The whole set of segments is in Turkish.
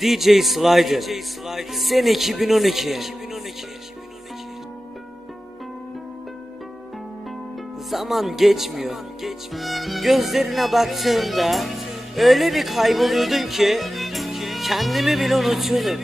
DJ Slider. Sene 2012 Zaman geçmiyor. Gözlerine baktığımda Öyle bir kayboluyordun ki Kendimi bile unutuyordum.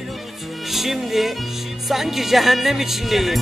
Şimdi Sanki cehennem içindeyim.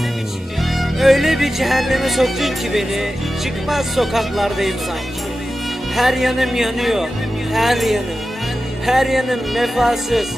Öyle bir cehenneme soktun ki beni Çıkmaz sokaklardayım sanki. Her yanım yanıyor Her yanım Her yanım vefasız.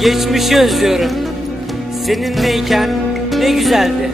Geçmişi özlüyorum. Seninleyken ne güzeldi.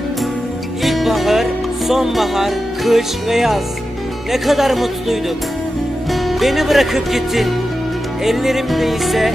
İlkbahar, sonbahar, kış ve yaz. Ne kadar mutluyduk Beni bırakıp gittin. Ellerimde ise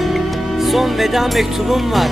son veda mektubum var.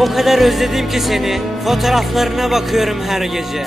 O kadar özledim ki seni. Fotoğraflarına bakıyorum her gece.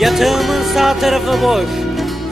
Yatağımın sağ tarafı boş.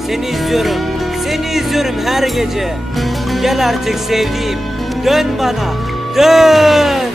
Seni izliyorum. Seni izliyorum her gece Gel artık sevdiğim. Dön bana. Dön.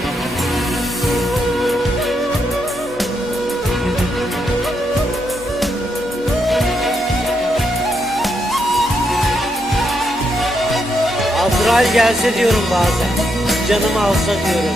Azrail gelse diyorum bazen. Canımı alsa diyorum.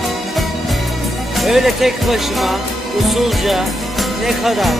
Öyle tek başıma usulca ne kadar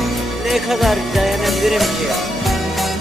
ne kadar dayanabilirim ki?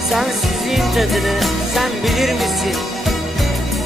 Sensizliğin tadını sen bilir misin?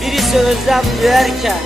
Birisi özlem duyarken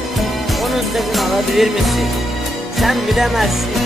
onun tadını alabilir misin? Sen bilemezsin.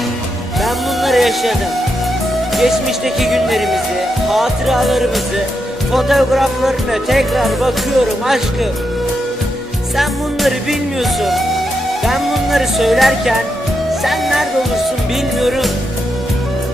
Ben bunları yaşadım. Geçmişteki günlerimizi, hatıralarımızı Fotoğraflarına tekrar bakıyorum aşkım. Sen bunları bilmiyorsun. Ben bunları söylerken Sen nerede olursun bilmiyorum.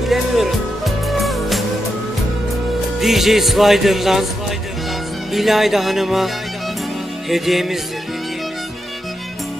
Bilemiyorum. DJ Slider'dan İlayda Hanım'a hediyemizdir.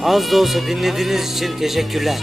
Az da olsa dinlediğiniz için teşekkürler.